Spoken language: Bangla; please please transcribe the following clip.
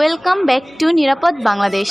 ওয়েলকাম ব্যাক টু নিরাপদ বাংলাদেশ